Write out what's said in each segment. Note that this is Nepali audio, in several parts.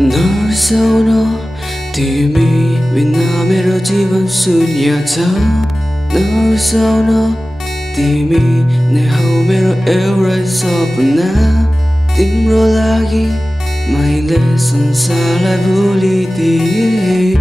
नरिसाउन तिमी बिना मेरो जीवन शून्य छ नरिसाउन तिमी नै हौ मेरो एउटै सपना तिम्रो लागि मैले संसारलाई भुलिदिएँ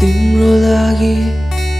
तिम्रो लागि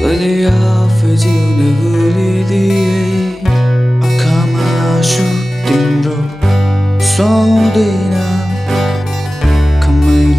मैले आफै जिउन भुलिदिएँ आँखामा आँसु तिम्रो सुहाउँदैन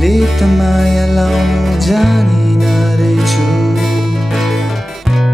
मैले त माया लाउनु जानिन रहेछु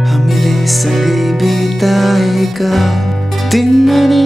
हामीले सँगै बिताएका तिम्रो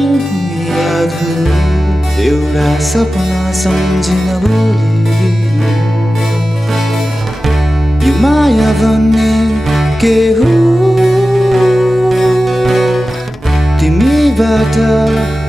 यादहरू एउटा सपना सम्झिन भोलिदिनु यो माया भन्ने के हो तिमीबाट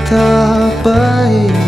थाहा पाएँ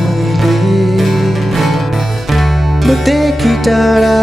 मदेखि टाढा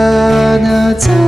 नजा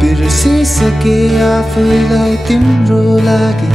बिर्सिसके आफैलाई तिम्रो लागि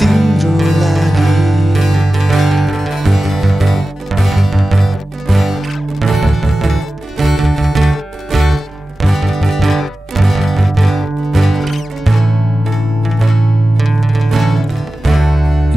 तिम्रो लागि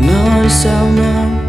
नरिसाउन अब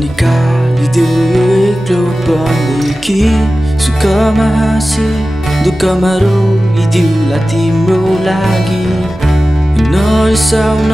निकालिदेऊ बनेकी सुखमा हाँसी दुःखमा रोइदिउला तिम्रो लागि नरिसाउन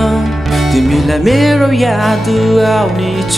तिमीलाई मेरो याद आउनेछ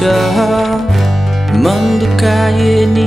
मन दुखाए नि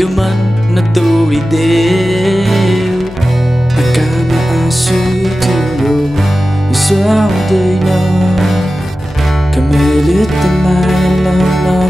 यो मन नतोडिदेऊ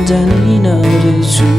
जानिन रहेछु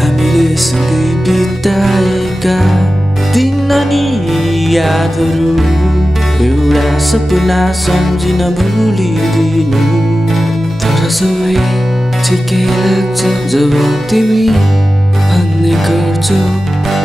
हामीले सँगै बिताएका दिन नि यादहरू एउटा सपना सम्झिन भुलिदिनु तर सबै ठिकै लाग्छ जब तिमी भन्ने गर्छौ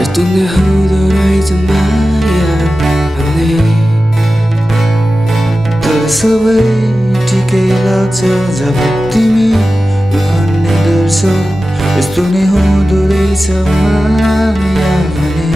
यस्तो नै हुँदो रहेछ माया भन्ने सबै ठिकै लाग्छ जब तिमी भन्ने गर्छौ। यस्तो नै हुँदो रहेछ माया भने।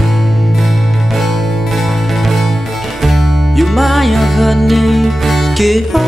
यो माया भन्ने के हो?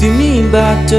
तिमीबाट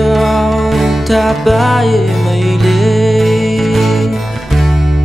थाहा पाएँ मैले।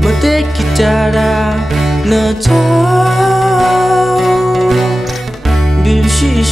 मदेखि टाढा नजाऊ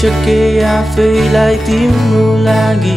बिर्सिसके आफैलाई तिम्रो लागि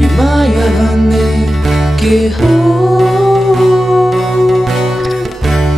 यो माया भन्ने के हो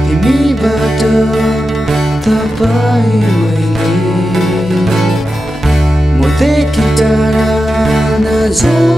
तिमीबाट पाएँ मैले मदेखि टाढा नजाऊ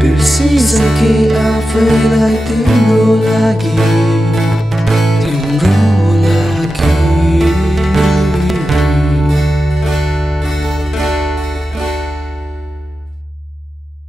बिर्सिसके आफैलाई तिम्रो लागि तिम्रो